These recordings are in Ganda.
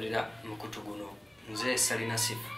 abagoberera mukutu guno. Nze salina sifu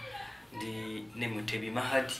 ndi ne mutebi mahadi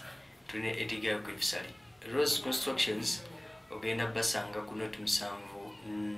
tulina edigayo kwefusali rose constructions ogenda basanga ku noti musanvu mm,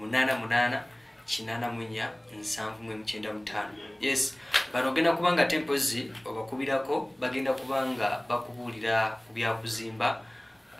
munana munana kinana munya nsanvu mu emukyenda mutaano. Yes bano ogenda kuba nga tempozi obakubirako bagenda kuba nga bakubuulira ku byakuzimba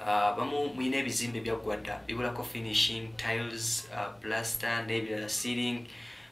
Ah, bamu mulina ebizimbe byaggwadda bibulako finishing tiles uh, plaster n'ebirala sealing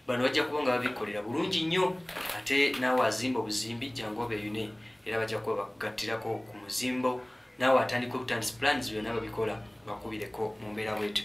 bano bajja kuba nga babikolera bulungi nnyo ate naawe azimba obuzimbi jangu obeeyune era bajja kuba bakugattirako ku muzimbo naawe atandika obutandisi plans byonna babikola bakubireko mu mbeera bwetu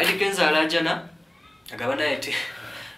edikenza alajana agaba naye te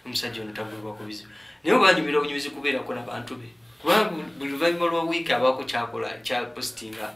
omusajja ono tagulibwa ku bizibu. Naye obanyumira obunyumizi kubeerako n'abantu be? Kubanga buli luvanyuma lwa wiiki abaako kyakola kyapositinga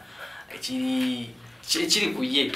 ekiri ku ye.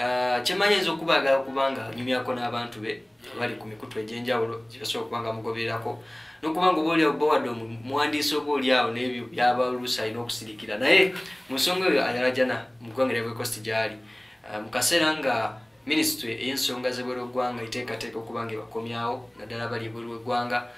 Ah, kyemanyi ayinza okuba agala kubanga anyumyako n'abantu be bali ku mikutu egyenjawulo gyebasobola okuba nga mugobererako. Nokuba nga oba oliawo bowadde muwandiisi oba oliawo n'ebyo byaba oluusi alina okusirikira. Naye mu nsonga eyo ayalajana mu ggwanga lyabwekosti gyali Ah, mu kaseera nga minisitule ey'ensonga zebweru eggwanga iteekateeka okuba nga ebakomyawo naddala bali ebweru eggwanga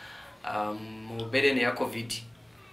ah, mu beereni ya covid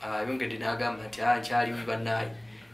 ah, yongedde n'agamba nti "Ah, nkyaliwo bannaayi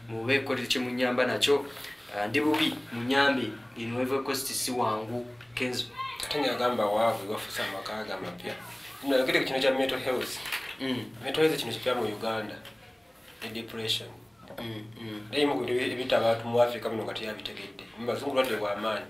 mube kolere kyemunyamba nakyo Ah, ndi bubi munyambe ino Ivory Coast si wangu kenzo ate ngagamba waabwe bafusa amaka ga nayogere ku kino kya mental health. Mm, mental health kino kipya mu uganda. Ne depression. Mm, mm. naye mu bintu ebita abantu mu africa bino kati yabitegedde mubazungu lwadde bwamaanyi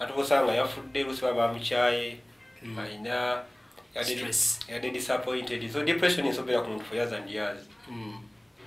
ate osanga yafudde lusiba bamukyaye Mm. alina yadde- disappointed. So depression esobera ku muntu for years and years Mm.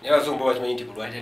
naye abazungu bo bakimanyi nti bulwadde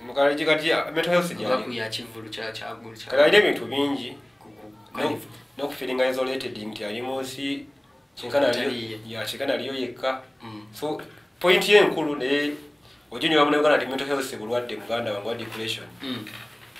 ali mukalagi kati mental health gyali kuyakivulu kyagulu kale alina ebintu bingi nokufiringa isolated nti ali munsi kinkana Ataliye. yakikana aliyo yekka so point ye enkulu naye ojinyo wamu neuganda nti mental health bulwadde muganda wange wa depression.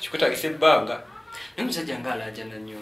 Kikwetagisa ebbanga naye omusajja nga alajana nnyo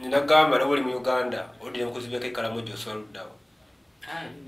ninagamba noba oli mu uganda odire mukuzibeko ekalamu ojjo osobola luddawo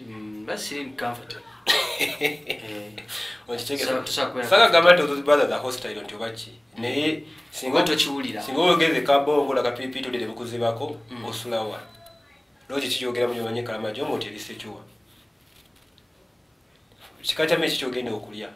Mm, basiri comfortable. Eh, Okitegeza- Tusa- tusakwera- saka gamba nti ozo brothers are hostile nti obaki naye singa Oba tokiwulira. singa ogeze kabongo la kapiipiti odire mukuzibako Mm. osulawa loki kikyogera munyomanye kalama gyo moti erisekyuwa kika kyame kikyogenda okulya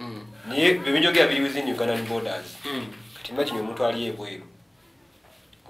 mm, naye bebinjogera biri within ugandan borders. Mm. kati mba kino omuntu ali ebweru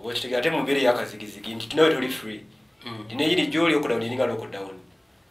oba kitegera ate mumbeera eyakazigizigi nti tunawe tuli free Mm. tineyiri gyoli okudown iringa lockdown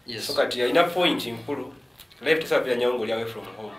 Yes. so kati alina point nkulu life tesabira nyango oli away from home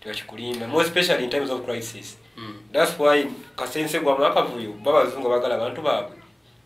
tebakikulinda more especially in times of crisis Mm. thats why kasense gwamu akavuyo babazungu bagala abantu baabwe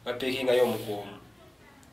bapekingayo omukuomu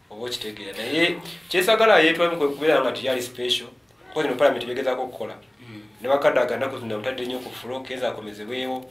oba okitegeera naye kyesagala yetwami kubeera nga tiyali special kuko zino palamenti begezaako okukola Mm. nebakadde naku zino mutadde nnyo ku fulo kenza akomezebwewo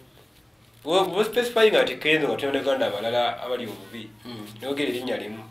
bospecifyinga ati kenzo nga tulina neganda abalala abali obubi. Mm. nogera erinnya limu.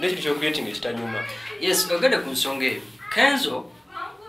Nekintu kyokuletinga ekitanyuma. Yes ogende ku nsonga eyo. Kenzo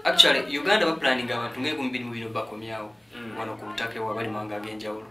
actually uganda baplaninga abantu ngaekumi biri mu bino bakomyawo Mm. wano ku butaka ewa bali mawanga ag'enjawulo.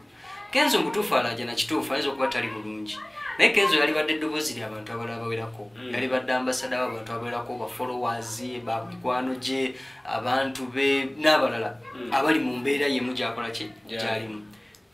Kenzo mutuufu alaja nakituufu ayinza okuba tali bulungi. Naye kenzo yali badde eddoboozi lya abantu abalala bawerako yali badde ambasada w'abantu abawerako bafollowers ba mikwano gye abantu be n'abalala abali mu mbeera yemu gyakola ki gyalimu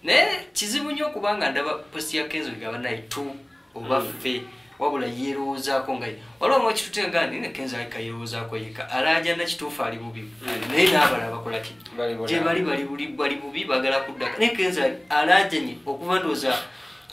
naye kizibu nnyo okubanga ndaba posti ya kenzo ligaba naye tu oba Mm. ffe wabula yerowoozaako nga ye waliwo omu ekitutenga nine kenzo alika yerowoozaako yeka alaja nakituufu ali bubi naye n'abalala bakola ki Bali bona. gye bali bali bubi bagala kuddaka naye kenzo alajanye okuva ndowooza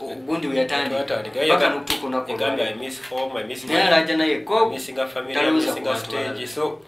ogundi we yatandika paka n'okutuuka olunaku olwaleero. naye alaja naye ko talowooza ku bantu balala. stage so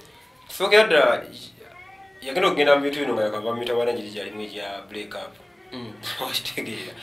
sokera ddala yagenda okugenda mu bintu bino nga yakava mu mitawana giri gyalimu egya break up Mm. Okitegeera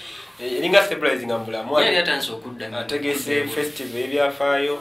eringa stabilizing nga mulamu yali yatandise okudda. Mu- ategese festival ebyafaayo.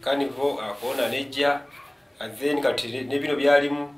Kanivo akona nejja then kati ne- ne bino byalimu.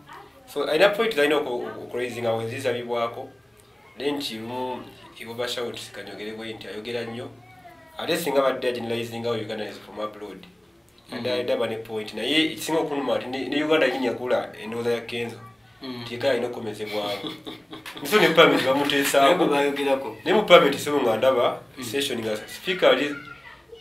So alina point alina okuraisinga wezizabibwako naye nti lumu ibobashawut kanyogerebwe nti ayogera nnyo. Ate singa badde ageneralizingawo uganda is from abroad. Adaba ne point. Naye ekisinga okunuma ti ne ne uganda yinyagula endowooza ya kenzo Mm. tikala alina okukomezebwako nso ne pamenti Naye bamuteesaako. Naye mu pamenti sebo nga ndaba session nga speaker ali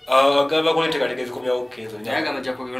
agamba ko enteekateeka ezikomyawo naye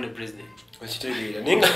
president. Okitegeera naye nga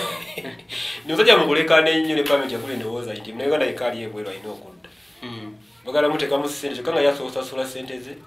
nimusajja mukulekana ennyo ne pamenti yakula endowooza nti munauganda yeka ali ebweru alina okudda. Mm. bagala muteekamu sente kyokka nga yasoosasula sente ze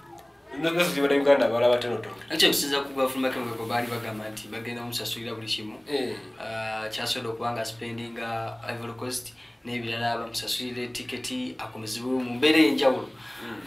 noziba nauganda abalala batonotono nakyo okusinza ku bafuluma kemweko baali bagamba nti bagenda musasulira buli kimu. Eh. Ah, kyasobola okubanga spendinga ivory coast n'ebirala bamusasulire tiketi akomezebwe mu mbeera ey'enjawulo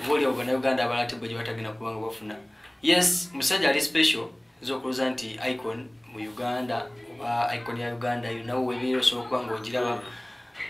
oba oli bannayuganda abalala tebwe gye batagenda kubanga bafuna. Yes musajja ali special ezokulooza nti icon mu uganda oba icon ya uganda yonawo webeera osobola okuba nga ogiraba.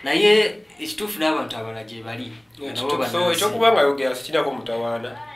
Naye ekituufu n'abantu abalala gye bali. Ekyokuba nga yogera sikinako mutawaana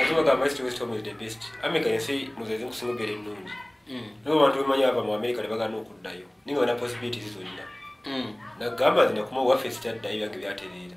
ate bagamba east west home is the best america yensi muzezi nkusinga obeera ennungi Mm, nibo bantu bemanyi bava mu america ne bagana okuddayo ninga bana possibilities zonna mm, nagamba nti nakuma waffe sikyaddayo byange byatereera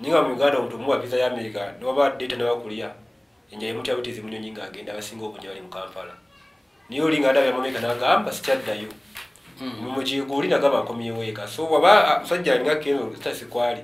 ninga mu uganda omuntu omuwa visa ya america niwaba data nebakulya enjala emutya butizi munyonyi ngaagenda abasinga obungi bali mu kampala. Niye olinga ndabya mu america nagamba sikyaddayo mukiguli nagamba nkomyewo eka so waba musajja alinga kenzo sitasikwali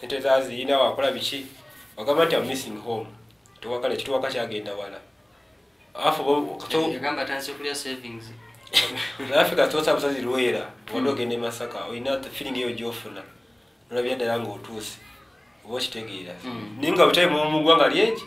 sente zaziina wakola biki wagamba nti am missing home. Tewakale kituwaka kyagenda wala. Africa tosa busazi lwera wanda ogenda e masaka. Olina feeling eyo gyofuna. Nolabya ddala ngaotuuse oba okitegeera. Mm. naye nga butali mu ggwanga lyeki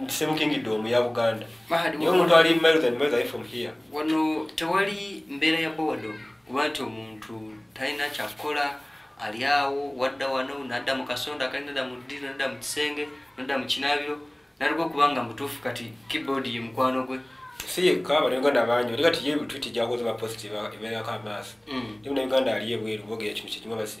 semukingidde ya buganda. Wa- omuntu ali miles and miles away from here. Wano tewali mbeera ya bodo oba nti omuntu talina kyakukola ali awo wadda wano nadda mu kasonda akali nadda mu ddiro nadda mu kisenge nadda mu kinaabiro naliko okubanga mutuufu kati keyboard ye mukwano gwe. Si yekka bannayuganda bangi oli kati ye bitwiti gyakoze ba positive ebeerako amaaso. Mm. ne munnayuganda ali ebweru boogera kintu kyekimu basi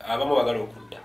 abamu bagala okudda.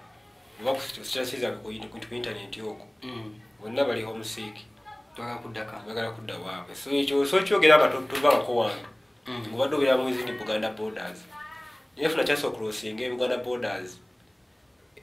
Oba kusitasizange ku intaneti okwo. Mm. bonna bali homesick bagala kudda waabwe. So ekyo so kyogera nga tuvangako wantu Mm. ngobadde obeera mu zindi buganda borders naye funa chance okurosinga ebuganda borders.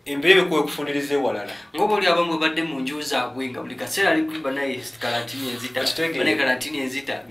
Embeera ebikuwa ekufundiriza ewalala ngaoba oli abamu badde mu nju zaabwe nga buli kaseera ali kuiba naye karantini enzita karantini enzita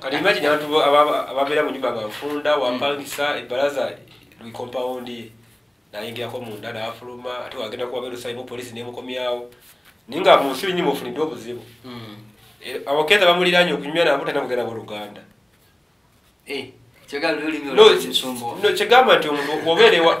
kati imagine abantu aba- ababeera mu nyumba nga nfunda wapangisa ebalaza lwikompawundi ye nayingirako munda nafuluma ate wagenda kuba berusayimu polisi nemukomyawo naye nga mu nsi nyuma ofunidde obuzibu Mm. Eh, abakeza bamuliranye okunyumya nabo talina kugenda mu kyegamba nti omuntu obeerewa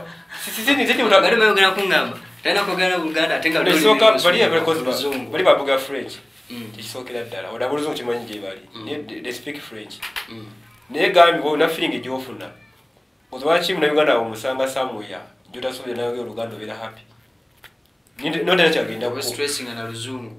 bali bavuga french. tekisookera ddala oda buluzungu kimanyi gye bali naye they- they speak french. naye gambi bona feeling gyofuna ozwaki munauganda omusanga samweya gyotasobole nayogera oluganda obeera happy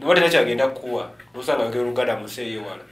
notena kyagenda kukuwa nosanga yogera oluganda mu nsi eyewala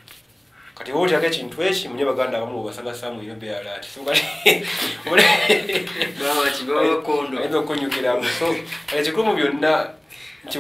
kati oba otyako ekintu eki munye baganda abamu bati baba bakondo ayinza okunyukiramu so ekikulu mu byonna nti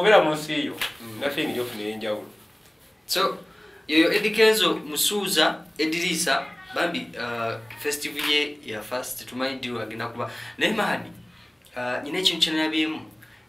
obeera mu nsi eyo Mm. nafeeling gyofuna ey'enjawulo so yoyo edi kenzo musuuza edirisa bambi uh, festive ye ya fast tumanyi ddi agenda kuba naye mahadi uh, nyina ekintu kyenalabyemu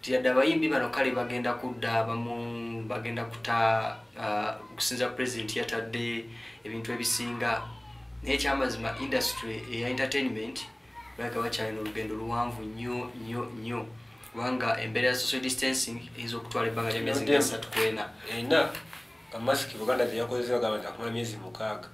nti yadde abayimbi bano kale bagenda kudda abamu bagenda kuta uh, okusinza president yatadde ebintu ebisinga. Naye ekyamazima industry eya entertainment baga bakyalina olugendo luwanvu nnyo nnyo nnyo. Kubanga embeera ya social distancing eyinza okutwala ebbanga ly'emyezi nga esatu kwena ena. amasiki buganda zeyakoze bagamba nti akumala myezi mukaaga.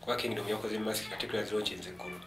Kuba kingdom yakoze masiki katikula zirokinze eggulu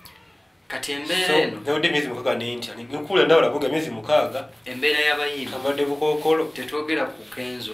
kati embeera eno. nawodde emyezi mukaaga nentya nkula nawe labuga emyezi mukaaga. Embeera y'abayimbi. Ambadde bukookolo. Tetwogera ku kenzo.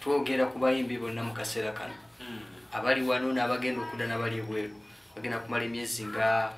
Twogera ku bayimbi bonna mu kaseera kano. Abali wano n'abagenda okudda n'abali ebweru bagenda kumala emyezi nga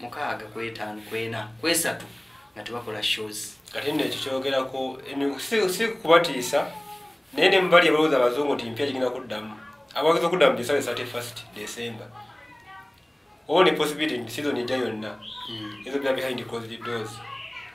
mukaaga kwetaano kwena kwesatu nga tebakola shows. Kati nno ekyo kyogerako si kubatiisa naye ne mubali abalowooza abazungu nti mpya gigenda kuddamu. Abageza okuddamu disawe sate first december ne possibility nti season ejja yonna. Mm. ezo bya behind closed doors.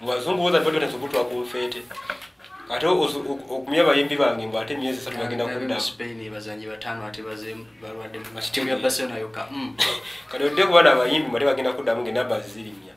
Mu bazungu booza ntibadde kunfeete ate osu- oku- okumya abayimbi bange mbw ate emyezi esatu bagenda mu kuddamu. spain bazanyi bataano ate baze balwadde mu timu ya barcelona yokka Mm. kati odde kubaana abayimbi mbate bagenda kuddamu ngaenamba zirimya.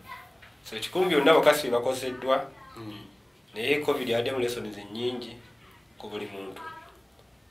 So ekikumi byonna abakasi bye bakoseddwa Mm. naye covid yaddemu lessons nyingi ku buli muntu.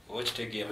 Oba okitegeera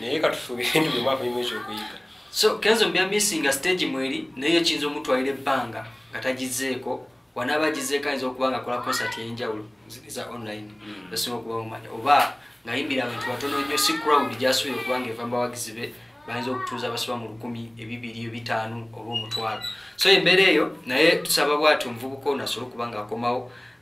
naye katusuubire nti buli mwaka mulimu ekyokuyiga so kenzo mbyamisinga stage mweri naye kiyinza omutwalira ebbanga nga tagizeeko wanaaba agizeeko ayinza okuba nga akola concert ey'enjawulo eza online Mm. basinga okuba mumanya oba ngaayimbira abantu batono nnyo si crowd gyasuubire okuba nga eva mu bawagizi be bayinza okutuuza abasoba mu lukumi ebibiri ebitaano oba omutwalo. So embeera eyo naye tusaba bwati omuvubuka ono asobole okuba nga akomawo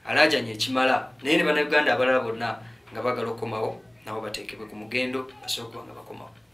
alajanya ekimala naye ne bannayuganda abalala bonna nga baagala okukomawo nabo bateekebwe ku mugendo basobola okuba nga bakomawo